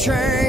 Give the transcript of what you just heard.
train.